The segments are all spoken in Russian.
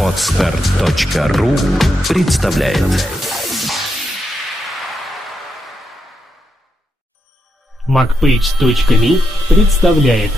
Отстар.ру представляет MacPage.me представляет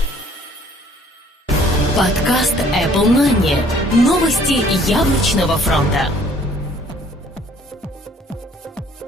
Подкаст Apple Money. Новости яблочного фронта.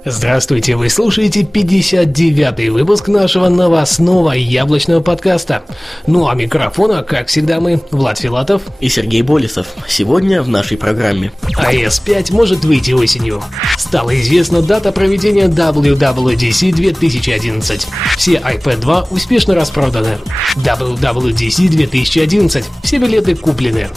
Здравствуйте, вы слушаете 59-й выпуск нашего новостного яблочного подкаста. Ну а микрофона, как всегда, мы, Влад Филатов и Сергей Болесов. Сегодня в нашей программе. iOS 5 может выйти осенью. Стала известна дата проведения WWDC 2011. Все iPad 2 успешно распроданы. WWDC 2011. Все билеты куплены.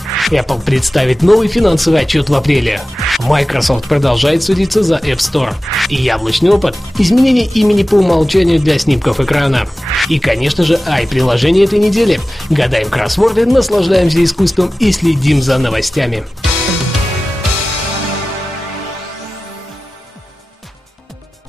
Apple представит новый финансовый отчет в апреле. Microsoft продолжает судиться за App Store. И яблочный опыт – изменение имени по умолчанию для снимков экрана. И, конечно же, ай-приложение этой недели. Гадаем кроссворды, наслаждаемся искусством и следим за новостями.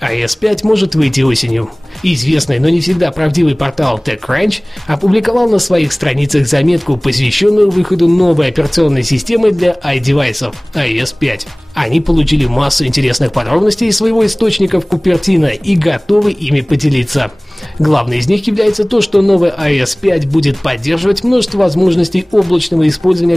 iOS 5 может выйти осенью. Известный, но не всегда правдивый портал TechCrunch опубликовал на своих страницах заметку, посвященную выходу новой операционной системы для iDevice iOS 5. Они получили массу интересных подробностей из своего источника в Купертино и готовы ими поделиться. Главной из них является то, что новый iOS 5 будет поддерживать множество возможностей облачного использования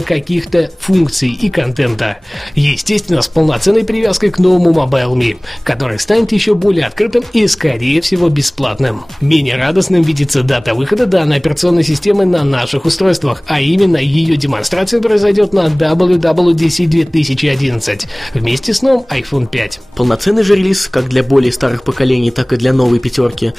каких-то функций и контента. Естественно, с полноценной привязкой к новому MobileMe, который станет еще более открытым и, скорее всего, бесплатным. Менее радостным видится дата выхода данной операционной системы на наших устройствах, а именно ее демонстрация произойдет на WWDC 2011 вместе с новым iPhone 5. Полноценный же релиз как для более старых поколений, так и для новой пятерки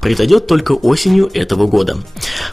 произойдет только осенью этого года.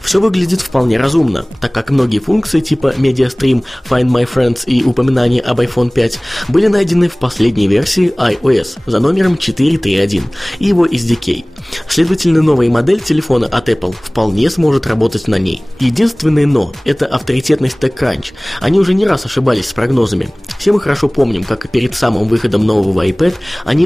Все выглядит вполне разумно, так как многие функции типа MediaStream, Find My Friends и упоминания об iPhone 5 были найдены в последней версии iOS за номером 431 и его SDK. Следовательно, новая модель телефона от Apple вполне сможет работать на ней. Единственное но – это авторитетность TechCrunch. Они уже не раз ошибались с прогнозами. Все мы хорошо помним, как перед самым выходом нового iPad они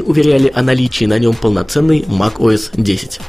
уверяли о наличии на нем полноценной macOS 10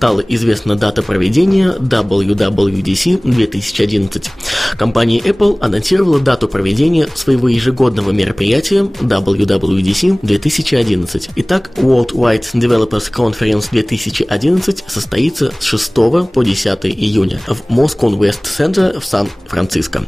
стала известна дата проведения WWDC 2011. Компания Apple анонсировала дату проведения своего ежегодного мероприятия WWDC 2011. Итак, World Wide Developers Conference 2011 состоится с 6 по 10 июня в Moscone West Center в Сан-Франциско.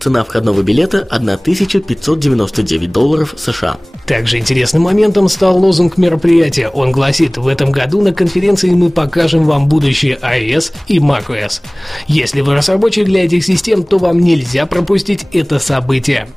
Цена входного билета 1599 долларов США. Также интересным моментом стал лозунг мероприятия. Он гласит, в этом году на конференции мы покажем вам будущее iOS и macOS. Если вы разработчик для этих систем, то вам нельзя пропустить это событие.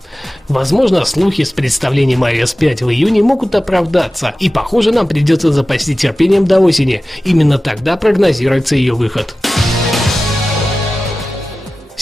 Возможно, слухи с представлением iOS 5 в июне могут оправдаться, и похоже нам придется запасти терпением до осени. Именно тогда прогнозируется ее выход.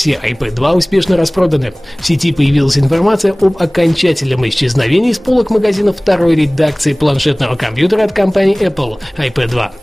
Все iPad 2 успешно распроданы. В сети появилась информация об окончательном исчезновении с полок магазинов второй редакции планшетного компьютера от компании Apple iPad 2.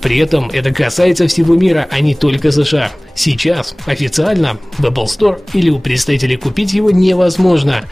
При этом это касается всего мира, а не только США. Сейчас официально в Apple Store или у представителей купить его невозможно.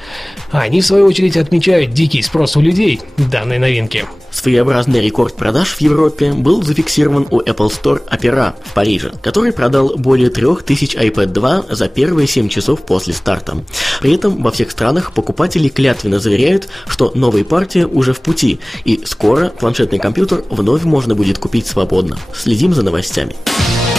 Они в свою очередь отмечают дикий спрос у людей данной новинки. Своеобразный рекорд продаж в Европе был зафиксирован у Apple Store Opera в Париже, который продал более 3000 iPad 2 за первые 7 часов после старта. При этом во всех странах покупатели клятвенно заверяют, что новая партия уже в пути, и скоро планшетный компьютер вновь можно будет купить свободно. Следим за новостями.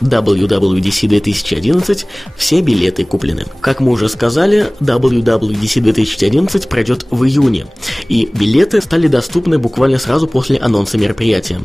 WWDC 2011 все билеты куплены. Как мы уже сказали, WWDC 2011 пройдет в июне, и билеты стали доступны буквально сразу после анонса мероприятия.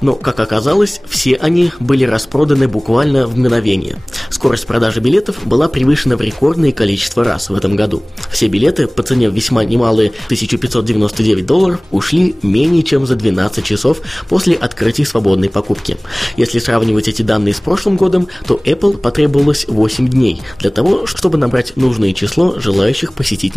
Но, как оказалось, все они были распроданы буквально в мгновение. Скорость продажи билетов была превышена в рекордное количество раз в этом году. Все билеты по цене весьма немалые 1599 долларов ушли менее чем за 12 часов после открытия свободной покупки. Если сравнивать эти данные с прошлым годом, то Apple потребовалось 8 дней для того, чтобы набрать нужное число желающих посетить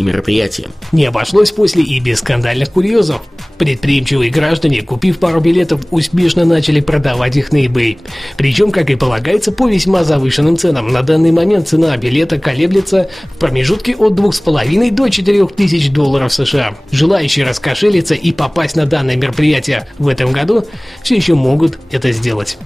мероприятие. Не обошлось после и без скандальных курьезов. Предприимчивые граждане, купив пару билетов, успешно начали продавать их на eBay. Причем, как и полагается, по весьма завышенным ценам. На данный момент цена билета колеблется в промежутке от 2,5 до 4 тысяч долларов США. Желающие раскошелиться и попасть на данное мероприятие в этом году все еще могут это сделать.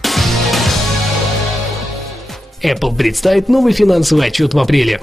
Apple представит новый финансовый отчет в апреле.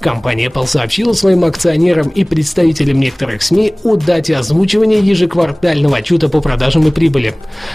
Компания Apple сообщила своим акционерам и представителям некоторых СМИ о дате озвучивания ежеквартального отчета по продажам и прибыли.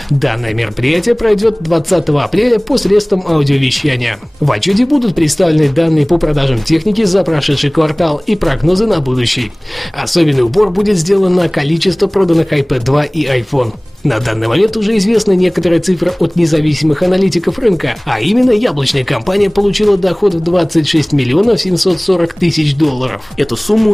Данное мероприятие пройдет 20 апреля посредством аудиовещания. В отчете будут представлены данные по продажам техники за прошедший квартал и прогнозы на будущий. Особенный упор будет сделан на количество проданных iPad 2 и iPhone. На данный момент уже известны некоторые цифры от независимых аналитиков рынка, а именно яблочная компания получила доход в 26 миллионов 740 тысяч долларов. Эту сумму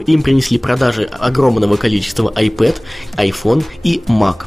им принесли продажи огромного количества iPad, iPhone и Mac.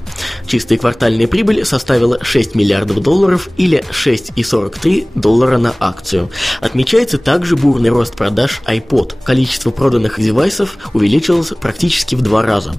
Чистая квартальная прибыль составила 6 миллиардов долларов или 6,43 доллара на акцию. Отмечается также бурный рост продаж iPod. Количество проданных девайсов увеличилось практически в два раза,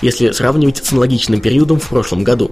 если сравнивать с аналогичным периодом в прошлом году.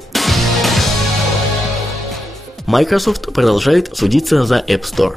Microsoft продолжает судиться за App Store.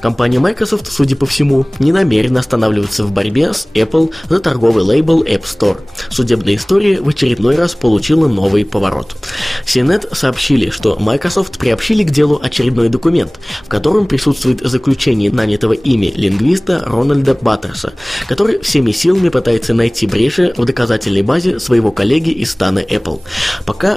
Компания Microsoft, судя по всему, не намерена останавливаться в борьбе с Apple за торговый лейбл App Store. Судебная история в очередной раз получила новый поворот. CNET сообщили, что Microsoft приобщили к делу очередной документ, в котором присутствует заключение нанятого ими лингвиста Рональда Баттерса, который всеми силами пытается найти бреши в доказательной базе своего коллеги из стана Apple. Пока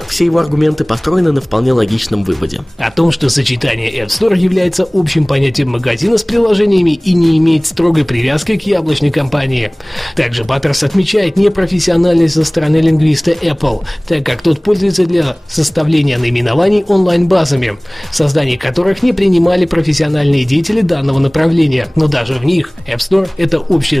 все его аргументы построены на вполне логичном выводе. О том, что сочетание App Store является общим понятием магазина с приложениями и не имеет строгой привязки к яблочной компании. Также Баттерс отмечает непрофессиональность со стороны лингвиста Apple, так как тот пользуется для составления наименований онлайн-базами, в создании которых не принимали профессиональные деятели данного направления, но даже в них App Store – это общее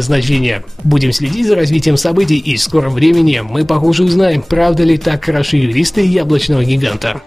значение. Будем следить за развитием событий и в скором времени мы, похоже, узнаем, правда ли так хороши юристы яблочного гиганта.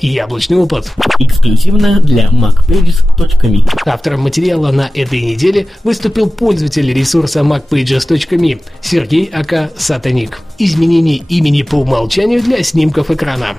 Яблочный опыт. Эксклюзивно для macpages.me. Автором материала на этой неделе выступил пользователь ресурса macpages.me Сергей Ака Сатаник. Изменение имени по умолчанию для снимков экрана.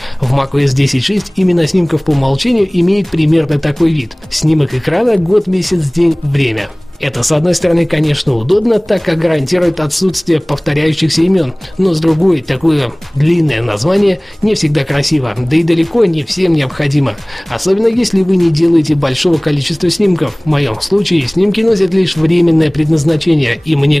В macOS 10.6 именно снимков по умолчанию имеет примерно такой вид. Снимок экрана, год, месяц, день, время. Это, с одной стороны, конечно, удобно, так как гарантирует отсутствие повторяющихся имен, но с другой, такое длинное название не всегда красиво, да и далеко не всем необходимо. Особенно если вы не делаете большого количества снимков. В моем случае снимки носят лишь временное предназначение, и мне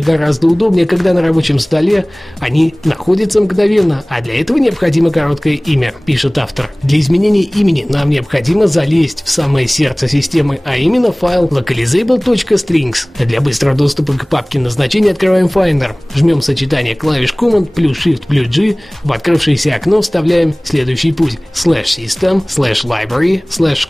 гораздо удобнее, когда на рабочем столе они находятся мгновенно, а для этого необходимо короткое имя, пишет автор. Для изменения имени нам необходимо залезть в самое сердце системы, а именно файл localizable.string Links. Для быстрого доступа к папке назначения открываем Finder. Жмем сочетание клавиш Command плюс Shift плюс G. В открывшееся окно вставляем следующий путь. Slash System, slash Library, slash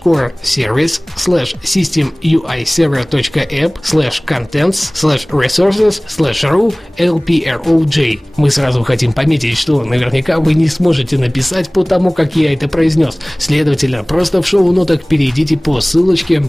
Core Service, slash System UI Server.app, slash Contents, slash Resources, slash Ru, LPROJ. Мы сразу хотим пометить, что наверняка вы не сможете написать по тому, как я это произнес. Следовательно, просто в шоу-нотах перейдите по ссылочке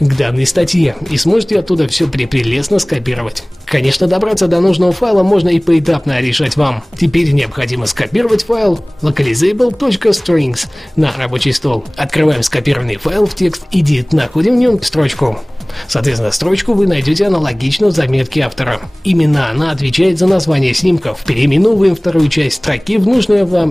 к данной статье и сможете оттуда все препрелестно скопировать. Конечно, добраться до нужного файла можно и поэтапно решать вам. Теперь необходимо скопировать файл localizable.strings на рабочий стол. Открываем скопированный файл в текст edit, находим в нем строчку. Соответственно, строчку вы найдете аналогично в заметке автора. Именно она отвечает за название снимков. Переименовываем вторую часть строки в нужное вам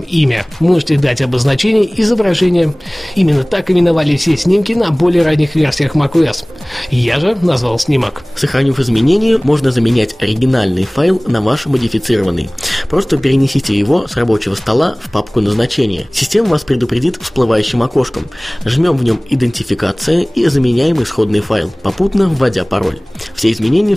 имя. Можете дать обозначение изображения. Именно так именовали все снимки на более ранних версиях macOS. Я же назвал снимок. Сохранив изменения, можно заменять оригинальный файл на ваш модифицированный. Просто перенесите его с рабочего стола в папку назначения. Система вас предупредит всплывающим окошком. Жмем в нем «Идентификация» и заменяем исходный файл попутно вводя пароль. Все изменения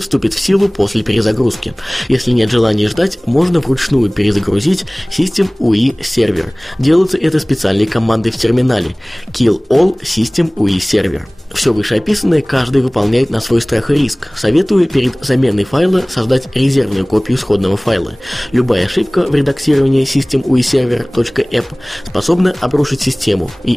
вступят в силу после перезагрузки. Если нет желания ждать, можно вручную перезагрузить System UI сервер. Делается это специальной командой в терминале kill all System UI сервер. Все вышеописанное каждый выполняет на свой страх и риск. Советую перед заменой файла создать резервную копию исходного файла. Любая ошибка в редактировании systemuiserver.app способна обрушить систему и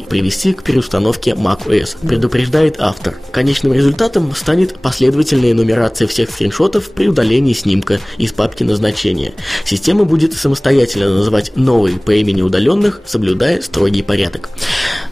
привести к переустановке macOS, предупреждает автор. Конечным результатом станет последовательная нумерация всех скриншотов при удалении снимка из папки назначения. Система будет самостоятельно называть новые по имени удаленных, соблюдая строгий порядок.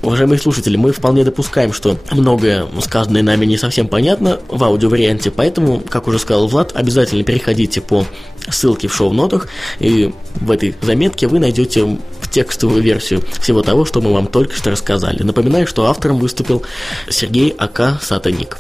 Уважаемые слушатели, мы вполне допускаем, что многое сказанное нами не совсем понятно в аудиоварианте, поэтому, как уже сказал Влад, обязательно переходите по ссылке в шоу-нотах, и в этой заметке вы найдете текстовую версию всего того, что мы вам только что рассказали. Напоминаю, что автором выступил Сергей Ака Сатаник.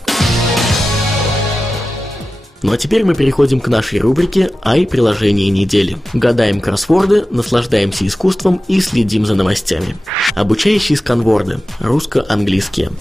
Ну а теперь мы переходим к нашей рубрике «Ай. Приложение недели». Гадаем кроссворды, наслаждаемся искусством и следим за новостями. Обучающие сканворды. Русско-английские.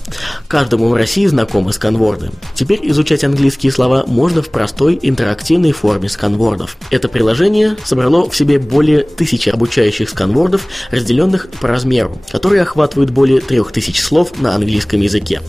Каждому в России знакомы сканворды. Теперь изучать английские слова можно в простой интерактивной форме сканвордов. Это приложение собрало в себе более тысячи обучающих сканвордов, разделенных по размеру, которые охватывают более трех тысяч слов на английском языке.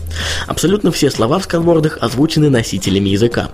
Абсолютно все слова в сканвордах озвучены носителями языка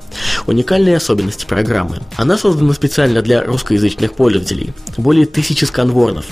уникальные особенности программы. Она создана специально для русскоязычных пользователей. Более тысячи сканвордов.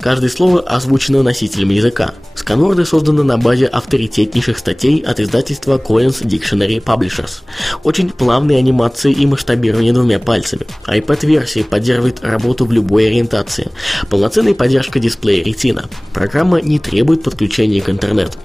Каждое слово озвучено носителем языка. Сканворды созданы на базе авторитетнейших статей от издательства Collins Dictionary Publishers. Очень плавные анимации и масштабирование двумя пальцами. iPad-версии поддерживает работу в любой ориентации. Полноценная поддержка дисплея Retina. Программа не требует подключения к интернету.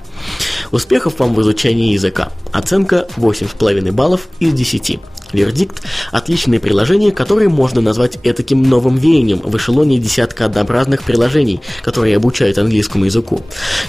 Успехов вам в изучении языка. Оценка 8,5 баллов из 10. Вердикт – отличное приложение, которое можно назвать этаким новым веянием в эшелоне десятка однообразных приложений, которые обучают английскому языку.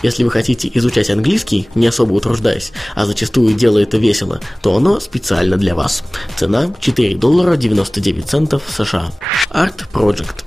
Если вы хотите изучать английский, не особо утруждаясь, а зачастую делая это весело, то оно специально для вас. Цена 4 доллара 99 центов США. Art Project.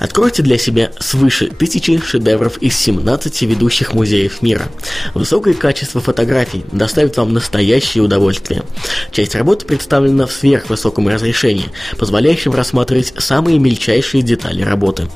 Откройте для себя свыше тысячи шедевров из 17 ведущих музеев мира. Высокое качество фотографий доставит вам настоящее удовольствие. Часть работы представлена в сверхвысоком разрешении, позволяющем рассматривать самые мельчайшие детали работы.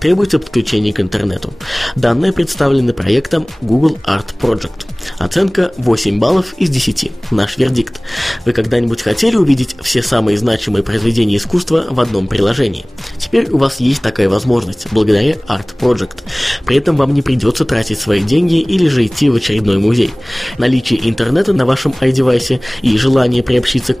Требуется подключение к интернету. Данные представлены проектом Google Art Project. Оценка 8 баллов из 10. Наш вердикт. Вы когда-нибудь хотели увидеть все самые значимые произведения искусства в одном приложении? Теперь у вас есть такая возможность, благодаря Art Project. При этом вам не придется тратить свои деньги или же идти в очередной музей. Наличие интернета на вашем iDevice и желание приобщиться к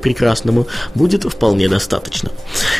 прекрасному будет вполне достаточно.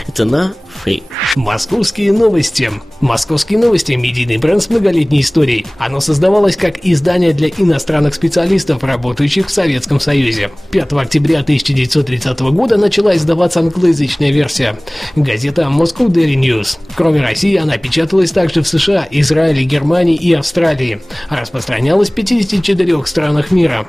И цена free. Московские новости. Московские новости – медийный бренд с многолетней историей. Оно создавалось как издание для иностранных специалистов, работающих в Советском Союзе. 5 октября 1930 года начала издаваться англоязычная версия. Газета Moscow Daily News. Кроме России, она печаталась также в США, Израиле, Германии и Австралии. Распространялась в 54 странах мира.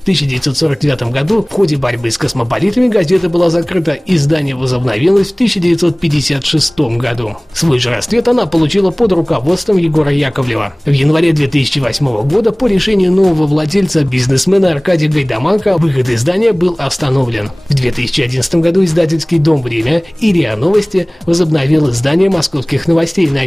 В 1949 году в ходе борьбы с космополитами газета была закрыта, издание возобновилось в 1956 году. Свой же расцвет она получила под руководством Егора Яковлева. В январе 2008 года по решению нового владельца, бизнесмена Аркадия Гайдаманка, выход издания был остановлен. В 2011 году издательский дом «Время» и РИА Новости возобновил издание московских новостей на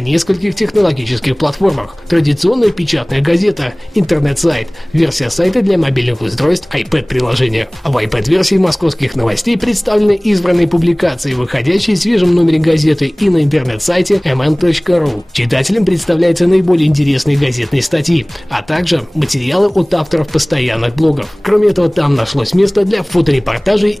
нескольких технологических платформах. Традиционная печатная газета, интернет-сайт, версия сайта для мобильных устройств, iPad-приложение. В iPad-версии московских новостей представлены избранные публикации, выходящие в свежем номере газеты и на интернет-сайте mn.ru. Читателям представляются наиболее интересные газетные статьи, а также материалы от авторов постоянных блогов. Кроме этого, там нашлось место для фоторепортажей,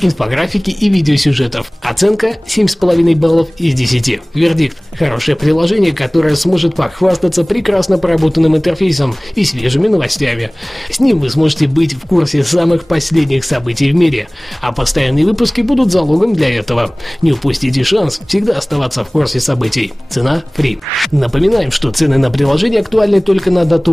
инфографики и видеосюжетов. Оценка 7,5 баллов из 10. Вердикт. Хорошее приложение, которое сможет похвастаться прекрасно проработанным интерфейсом и свежими новостями. С ним вы сможете быть в курсе самых последних событий в мире, а постоянные выпуски будут залогом для этого. Не упустите шанс всегда оставаться в курсе событий. Цена free. Напоминаем, что цены на приложение актуальны только на дату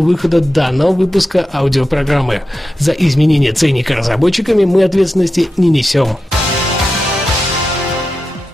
выхода данного выпуска аудиопрограммы. За изменение ценника разработчиками мы ответственности не несем.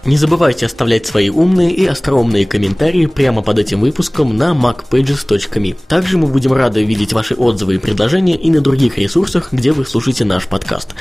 Не забывайте оставлять свои умные и остроумные комментарии прямо под этим выпуском на macpages.me. Также мы будем рады видеть ваши отзывы и предложения и на других ресурсах, где вы слушаете наш подкаст.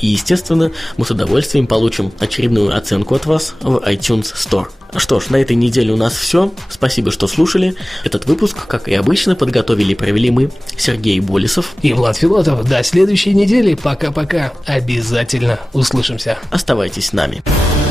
И, естественно, мы с удовольствием получим очередную оценку от вас в iTunes Store. Что ж, на этой неделе у нас все. Спасибо, что слушали. Этот выпуск, как и обычно, подготовили и провели мы, Сергей Болесов и Влад Филатов. До следующей недели. Пока-пока. Обязательно услышимся. Оставайтесь с нами.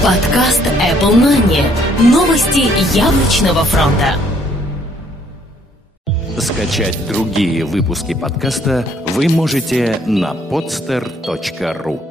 Подкаст Apple Money. Новости яблочного фронта. Скачать другие выпуски подкаста вы можете на podster.ru